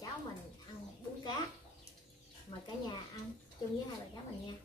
cháu mình ăn bún cá. Mời cả nhà ăn chung với hai bà cháu mình nha.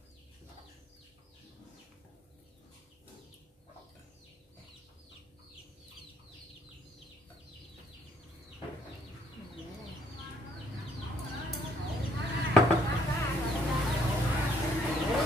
Ủa,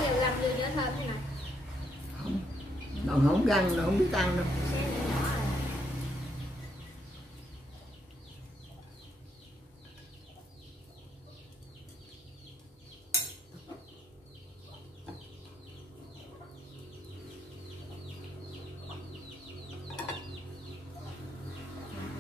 thơm thế không găng nó không biết ăn đâu Xé nhỏ nhỏ rồi.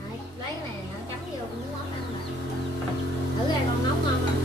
Đấy, lấy cái này nó chấm vô cũng món ăn rồi thử ra con nấu ngon không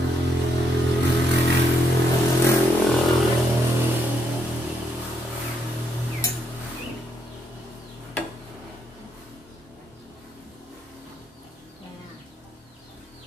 Dạ.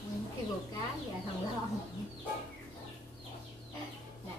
Nguyên cái ruột cá và thằng lon Nè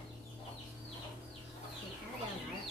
Ruột cá cho nè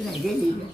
cái này cái gì vậy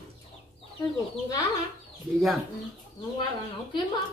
Cái ruột con cá hả? chị dân Ừ. Hôm qua là nấu kiếm á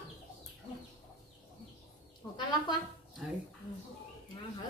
Một cá lóc á đấy Ừ. Ngon thử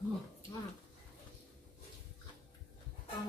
ngon ngon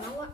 còn nấu á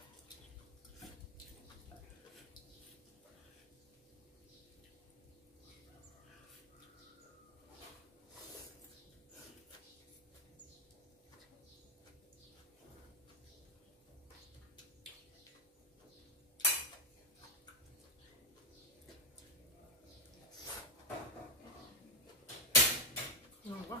ngon quá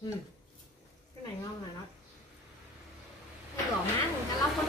ừ cái này ngon này nó cái gò má con cá lóc á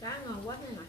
cá ngon quá thế này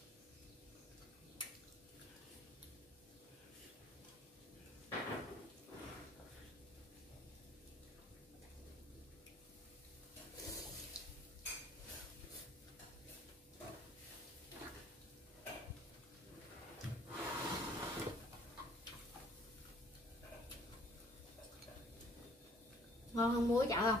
ngon hơn muối chợ không?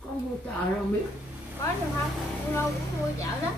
Có mua chợ đâu biết có được không lâu lâu cũng mua chợ đó.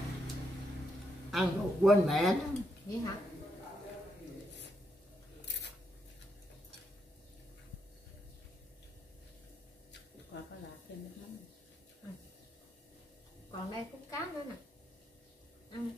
Ăn rồi quên mẹ đó. Vậy hả? Mắm. Còn đây cũng cá nữa nè. Ăn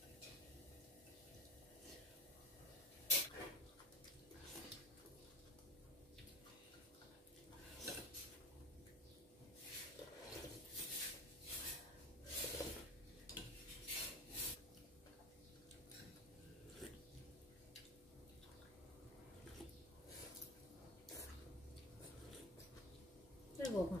cái ruột à?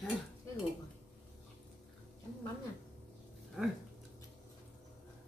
Hả? cái ruột à? Chấm bánh nè Hả?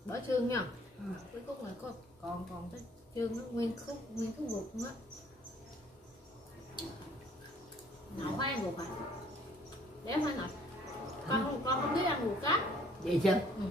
bỏ xương nha. À. cái khúc này có còn còn cái xương nó nguyên khúc nguyên khúc ruột luôn á. Nào có ăn ruột à? Đéo phải nè. Con không con không biết ăn ruột cá. Vậy sao Ừ.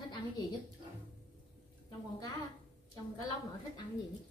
thích ăn cái gì nhất? Trong con cá, trong cá lóc nhỏ thích ăn cái gì nhất?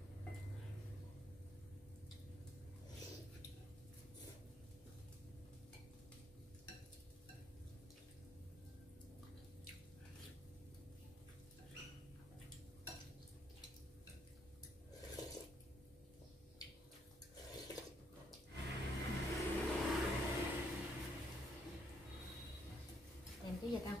Chứ dịch không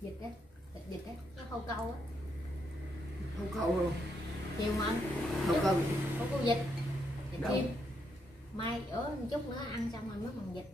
dịch đấy dịch đấy nó khâu câu á. Không câu luôn. Chiều mà anh. Không câu. Có cô dịch. Đâu? chim. Mai ở chút nữa ăn xong rồi mới bằng dịch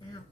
Thấy không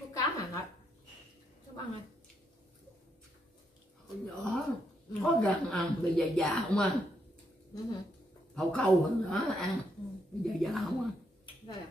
có cá mà ngọt các bạn ơi Hồi nhỏ có gần ăn bây giờ già không ăn ừ. hử. hậu câu hồi nhỏ ăn. Bây giờ già không ăn đây là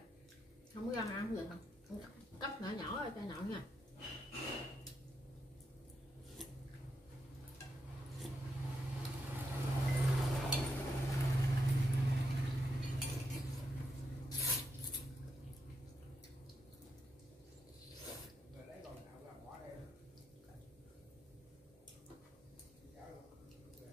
không có ăn ăn được không cắt nhỏ nhỏ cho nhỏ nha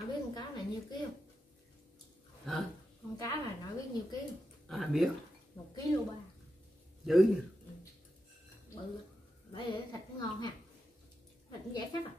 nói biết con cá này nhiêu ký không? Hả? Con cá này nói biết nhiêu ký không? à biết. Một ký lô ba. Dữ vậy. bự lắm. bởi vì thịt nó ngon ha. Thịt nó dễ khắc à.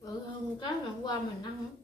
Bự hơn cái ngày hôm qua mình ăn.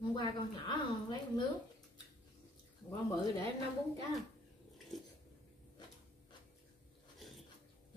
Hôm qua con nhỏ lấy con nướng. Con bự để nó bún cá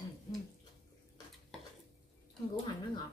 ừ, ừ con củ hành nó ngọt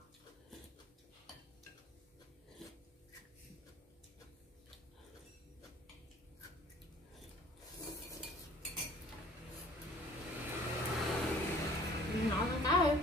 nhỏ con cá đi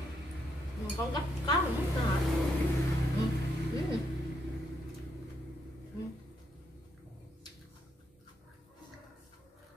con gấp cá là mất rồi ừ. Ừ. Ừ.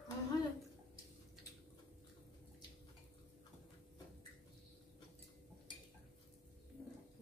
Ăn hết đi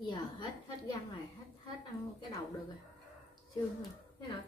giờ hết hết răng rồi, hết hết ăn cái đầu được rồi. Xương rồi. Thế nào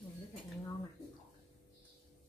Nhìn cái thịt này ngon nè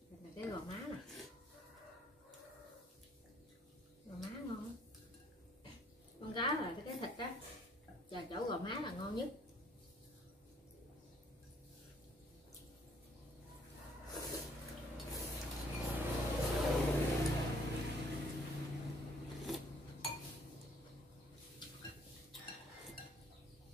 Thịt là cái gò má nè Gò má ngon lắm Con cá là cái thịt á Chà chỗ gò má là ngon nhất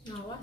ngon quá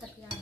cái này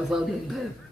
a voting booth.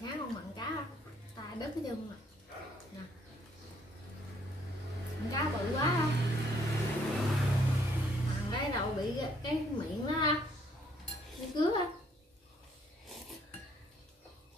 Sáng con mặn cá tay đứt cái chân mà nè. Mặn cá bự quá không thằng cái đầu bị cái, miệng nó nó cứa á.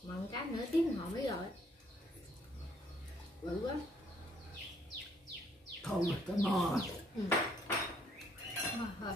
Mặn cá nửa tiếng đồng hồ mới rồi. Bự quá. Thôi mà cái mò. Thôi thôi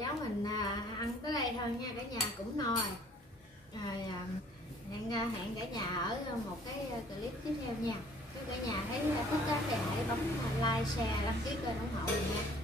giáo cháu mình à, ăn tới đây thôi nha cả nhà cũng no rồi. Rồi à, hẹn à, hẹn cả nhà ở một cái clip tiếp theo nha. Nếu cả nhà thấy thích thì hãy bấm like share đăng ký kênh ủng hộ mình nha.